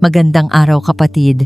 Magandang araw kapatid.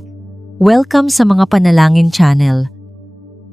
Welcome sa mga panalangin channel.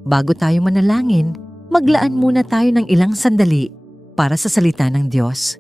Bago tayo manalangin, maglaan muna tayo ng ilang sandali para sa salita ng Diyos.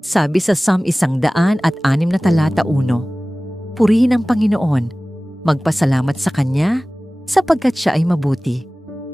Sabi sa Psalm isang daan at anim na talata uno, Purihin ang Panginoon, magpasalamat sa Kanya sapagkat siya ay mabuti.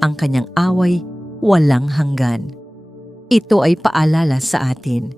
Ang kanyang away walang hanggan. Ito ay paalala sa atin.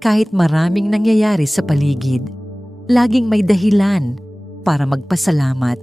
Kahit maraming nangyayari sa paligid, laging may dahilan para magpasalamat.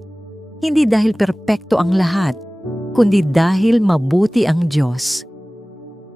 Hindi dahil perpekto ang lahat, kundi dahil mabuti ang Diyos.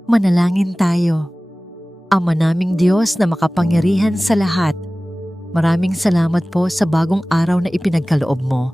Manalangin tayo. Ama naming Diyos na makapangyarihan sa lahat, maraming salamat po sa bagong araw na ipinagkaloob mo.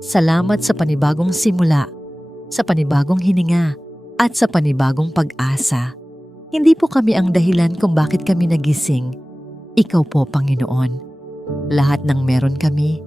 Salamat sa panibagong simula, sa panibagong hininga, at sa panibagong pag-asa. Hindi po kami ang dahilan kung bakit kami nagising. Ikaw po, Panginoon. Lahat ng meron kami,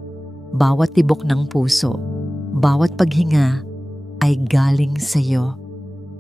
bawat tibok ng puso, bawat paghinga, ay galing sa iyo.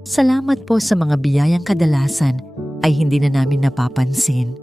Salamat po sa mga biyayang kadalasan ay hindi na namin napapansin.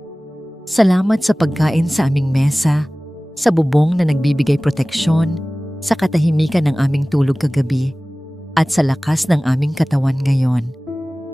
Salamat sa pagkain sa aming mesa, sa bubong na nagbibigay proteksyon, sa katahimikan ng aming tulog kagabi, at sa lakas ng aming katawan ngayon.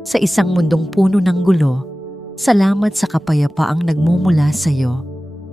Sa isang mundong puno ng gulo, salamat sa kapayapaang nagmumula sa iyo.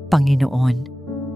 Panginoon,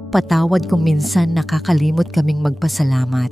patawad kung minsan nakakalimot kaming magpasalamat.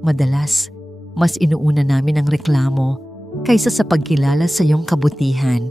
Madalas, mas inuuna namin ang reklamo kaysa sa pagkilala sa iyong kabutihan.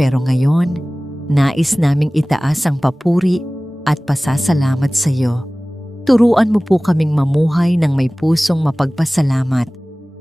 Pero ngayon, nais naming itaas ang papuri at pasasalamat sa iyo. Turuan mo po kaming mamuhay ng may pusong mapagpasalamat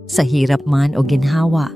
sa hirap man o ginhawa,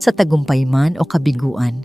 sa tagumpay man o kabiguan.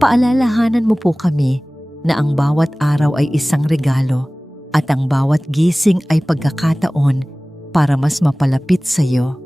Paalalahanan mo po kami na ang bawat araw ay isang regalo at ang bawat gising ay pagkakataon para mas mapalapit sa iyo.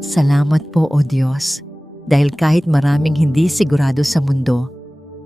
Salamat po o Diyos dahil kahit maraming hindi sigurado sa mundo,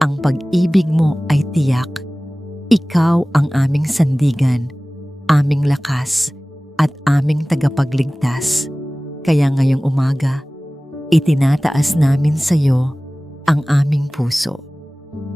ang pag-ibig mo ay tiyak. Ikaw ang aming sandigan, aming lakas, at aming tagapagligtas. Kaya ngayong umaga, itinataas namin sa iyo ang aming puso.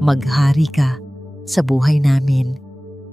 Maghari ka sa buhay namin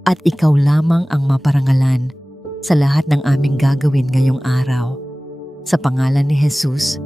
at ikaw lamang ang maparangalan sa lahat ng aming gagawin ngayong araw. Sa pangalan ni Jesus,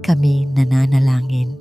kami nananalangin.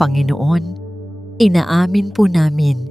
Panginoon, inaamin po namin,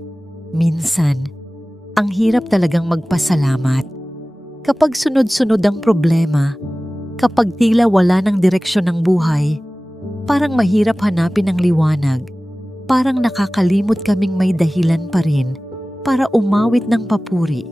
minsan, ang hirap talagang magpasalamat. Kapag sunod-sunod ang problema, kapag tila wala ng direksyon ng buhay, parang mahirap hanapin ang liwanag, parang nakakalimot kaming may dahilan pa rin para umawit ng papuri.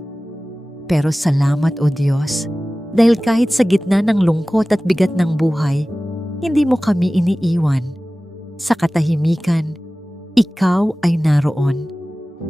Pero salamat o Diyos, dahil kahit sa gitna ng lungkot at bigat ng buhay, hindi mo kami iniiwan. Sa katahimikan, ikaw ay naroon.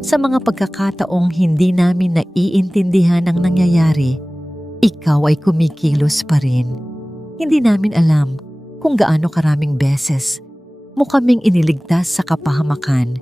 Sa mga pagkakataong hindi namin naiintindihan ang nangyayari, ikaw ay kumikilos pa rin. Hindi namin alam kung gaano karaming beses mo kaming iniligtas sa kapahamakan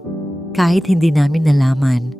kahit hindi namin nalaman.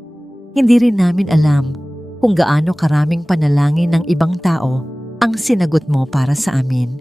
Hindi rin namin alam kung gaano karaming panalangin ng ibang tao ang sinagot mo para sa amin.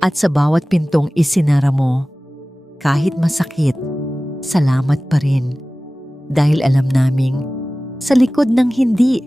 At sa bawat pintong isinara mo, kahit masakit, salamat pa rin. Dahil alam naming, sa likod ng hindi,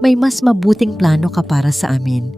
may mas mabuting plano ka para sa amin.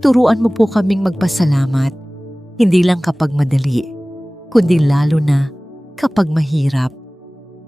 Turuan mo po kaming magpasalamat, hindi lang kapag madali, kundi lalo na kapag mahirap.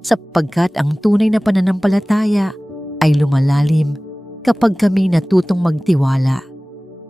Sapagkat ang tunay na pananampalataya ay lumalalim kapag kami natutong magtiwala.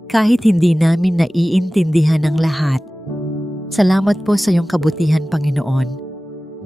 Kahit hindi namin naiintindihan ang lahat, salamat po sa iyong kabutihan, Panginoon.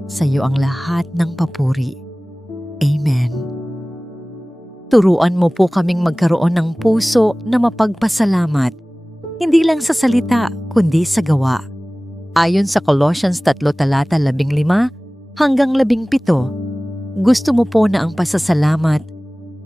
Sa iyo ang lahat ng papuri. Amen. Turuan mo po kaming magkaroon ng puso na mapagpasalamat, hindi lang sa salita, kundi sa gawa. Ayon sa Colossians 3 talata 15 hanggang 17, gusto mo po na ang pasasalamat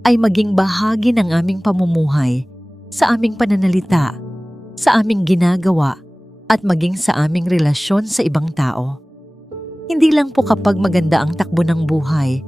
ay maging bahagi ng aming pamumuhay, sa aming pananalita, sa aming ginagawa, at maging sa aming relasyon sa ibang tao. Hindi lang po kapag maganda ang takbo ng buhay,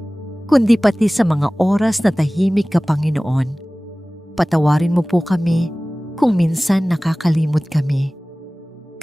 kundi pati sa mga oras na tahimik ka, Panginoon. Patawarin mo po kami kung minsan nakakalimot kami.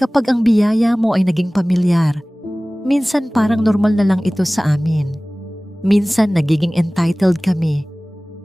Kapag ang biyaya mo ay naging pamilyar, minsan parang normal na lang ito sa amin. Minsan nagiging entitled kami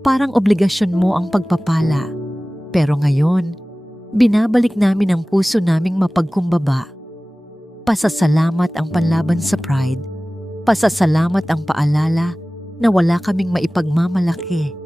Parang obligasyon mo ang pagpapala. Pero ngayon, binabalik namin ang puso naming mapagkumbaba. Pasasalamat ang panlaban sa pride. Pasasalamat ang paalala na wala kaming maipagmamalaki.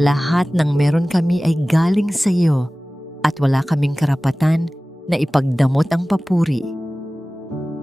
Lahat ng meron kami ay galing sa iyo at wala kaming karapatan na ipagdamot ang papuri.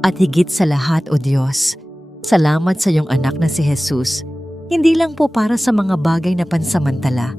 At higit sa lahat, O Diyos, salamat sa iyong anak na si Jesus, hindi lang po para sa mga bagay na pansamantala,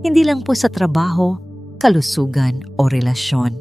hindi lang po sa trabaho, kalusugan o relasyon.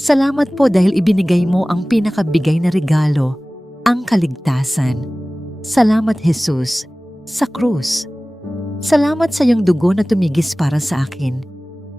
Salamat po dahil ibinigay mo ang pinakabigay na regalo, ang kaligtasan. Salamat Jesus, sa krus. Salamat sa iyong dugo na tumigis para sa akin.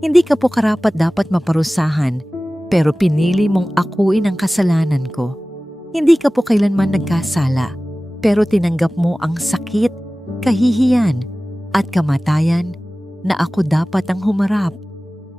Hindi ka po karapat dapat maparusahan, pero pinili mong akuin ang kasalanan ko. Hindi ka po kailanman nagkasala, pero tinanggap mo ang sakit, kahihiyan, at kamatayan na ako dapat ang humarap.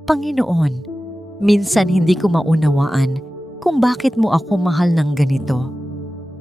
Panginoon, minsan hindi ko maunawaan kung bakit mo ako mahal ng ganito.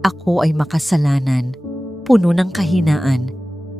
Ako ay makasalanan, puno ng kahinaan,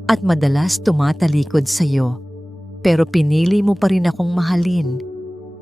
at madalas tumatalikod sa iyo. Pero pinili mo pa rin akong mahalin.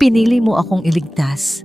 Pinili mo akong iligtas.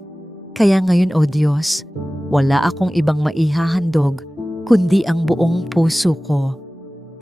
Kaya ngayon, O Diyos, wala akong ibang maihahandog kundi ang buong puso ko.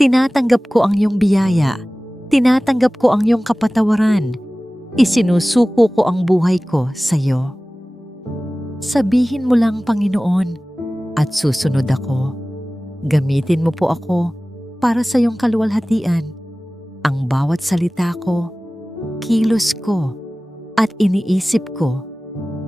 Tinatanggap ko ang iyong biyaya. Tinatanggap ko ang iyong kapatawaran. Isinusuko ko ang buhay ko sa iyo. Sabihin mo lang, Panginoon, at susunod ako. Gamitin mo po ako para sa iyong kaluwalhatian. Ang bawat salita ko, kilos ko, at iniisip ko,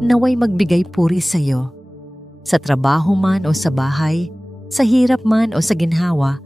naway magbigay puri sa iyo. Sa trabaho man o sa bahay, sa hirap man o sa ginhawa,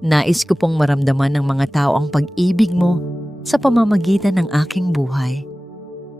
nais ko pong maramdaman ng mga tao ang pag-ibig mo sa pamamagitan ng aking buhay.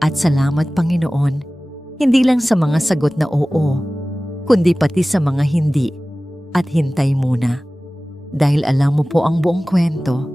At salamat Panginoon, hindi lang sa mga sagot na oo, kundi pati sa mga hindi at hintay muna. Dahil alam mo po ang buong kwento,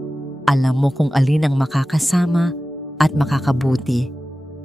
alam mo kung alin ang makakasama at makakabuti.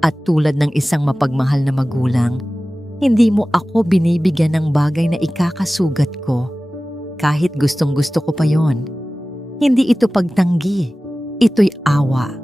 At tulad ng isang mapagmahal na magulang, hindi mo ako binibigyan ng bagay na ikakasugat ko. Kahit gustong gusto ko pa yon. Hindi ito pagtanggi, ito'y awa.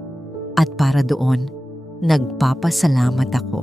At para doon, nagpapasalamat ako.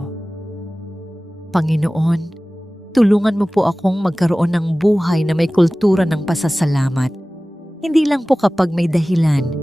Panginoon, tulungan mo po akong magkaroon ng buhay na may kultura ng pasasalamat. Hindi lang po kapag may dahilan,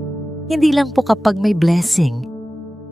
hindi lang po kapag may blessing,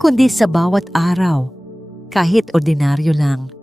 kundi sa bawat araw, kahit ordinaryo lang,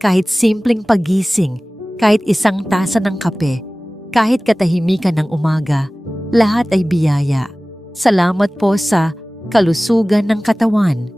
kahit simpleng pagising, kahit isang tasa ng kape, kahit katahimikan ng umaga, lahat ay biyaya. Salamat po sa kalusugan ng katawan,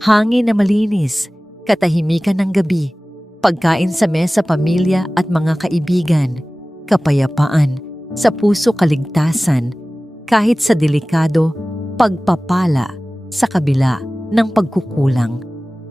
hangin na malinis, katahimikan ng gabi, pagkain sa mesa pamilya at mga kaibigan, kapayapaan, sa puso kaligtasan, kahit sa delikado, pagpapala sa kabila ng pagkukulang.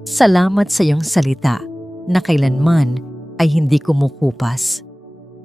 Salamat sa iyong salita na kailanman ay hindi kumukupas.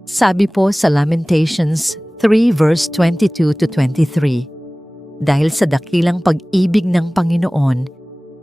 Sabi po sa Lamentations 3 verse 22 to 23, Dahil sa dakilang pag-ibig ng Panginoon,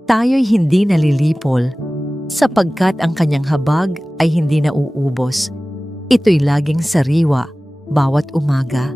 tayo'y hindi nalilipol, sapagkat ang kanyang habag ay hindi nauubos. Ito'y laging sariwa, bawat umaga.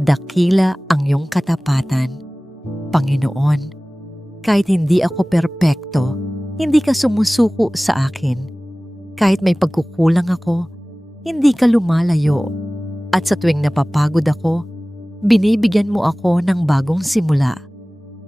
Dakila ang iyong katapatan. Panginoon, kahit hindi ako perpekto, hindi ka sumusuko sa akin. Kahit may pagkukulang ako, hindi ka lumalayo. At sa tuwing napapagod ako, binibigyan mo ako ng bagong simula.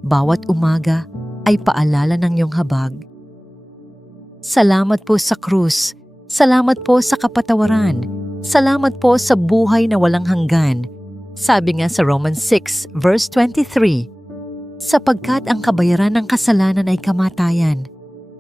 Bawat umaga ay paalala ng iyong habag. Salamat po sa krus. Salamat po sa kapatawaran. Salamat po sa buhay na walang hanggan. Sabi nga sa Romans 6 verse 23, Sapagkat ang kabayaran ng kasalanan ay kamatayan,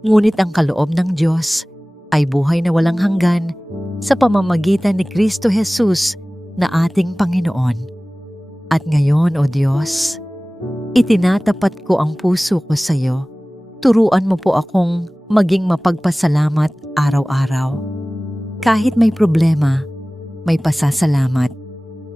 ngunit ang kaloob ng Diyos ay buhay na walang hanggan sa pamamagitan ni Kristo Jesus na ating Panginoon. At ngayon, O Diyos, itinatapat ko ang puso ko sa iyo. Turuan mo po akong maging mapagpasalamat araw-araw. Kahit may problema, may pasasalamat.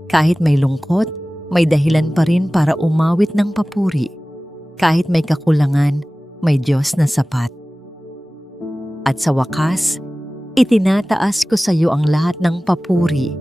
Kahit may lungkot, may dahilan pa rin para umawit ng papuri. Kahit may kakulangan, may Diyos na sapat. At sa wakas, itinataas ko sa iyo ang lahat ng papuri.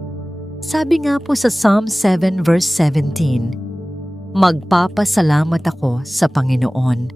Sabi nga po sa Psalm 7 verse 17, Magpapasalamat ako sa Panginoon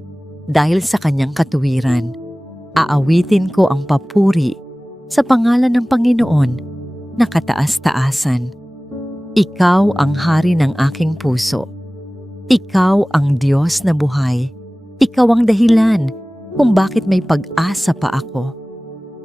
dahil sa kanyang katuwiran. Aawitin ko ang papuri sa pangalan ng Panginoon na kataas-taasan. Ikaw ang hari ng aking puso. Ikaw ang Diyos na buhay. Ikaw ang dahilan kung bakit may pag-asa pa ako.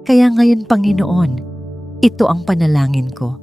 Kaya ngayon, Panginoon, ito ang panalangin ko.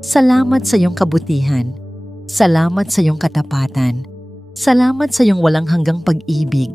Salamat sa iyong kabutihan. Salamat sa iyong katapatan. Salamat sa iyong walang hanggang pag-ibig.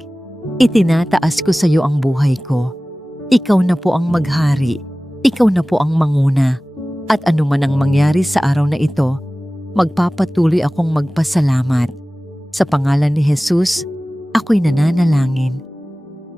Itinataas ko sa iyo ang buhay ko. Ikaw na po ang maghari. Ikaw na po ang manguna. At anuman ang mangyari sa araw na ito, magpapatuloy akong magpasalamat. Sa pangalan ni Jesus, ako'y nananalangin.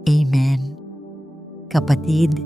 Amen. Kapatid,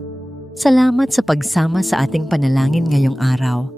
salamat sa pagsama sa ating panalangin ngayong araw.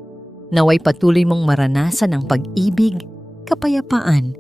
Naway patuloy mong maranasan ang pag-ibig, kapayapaan,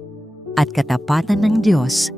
at katapatan ng Diyos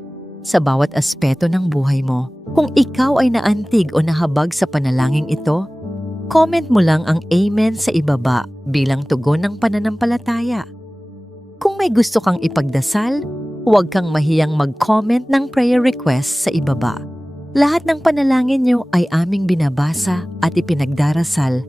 sa bawat aspeto ng buhay mo. Kung ikaw ay naantig o nahabag sa panalangin ito, comment mo lang ang Amen sa ibaba bilang tugon ng pananampalataya. Kung may gusto kang ipagdasal, huwag kang mahiyang mag-comment ng prayer request sa ibaba. Lahat ng panalangin nyo ay aming binabasa at ipinagdarasal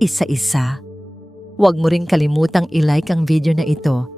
isa-isa. Huwag mo rin kalimutang i-like ang video na ito,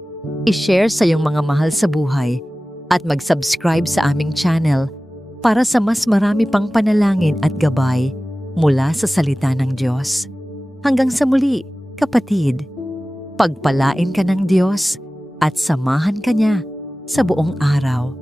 i-share sa iyong mga mahal sa buhay, at mag-subscribe sa aming channel para sa mas marami pang panalangin at gabay mula sa salita ng Diyos. Hanggang sa muli, kapatid, pagpalain ka ng Diyos at samahan ka niya sa buong araw.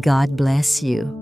God bless you.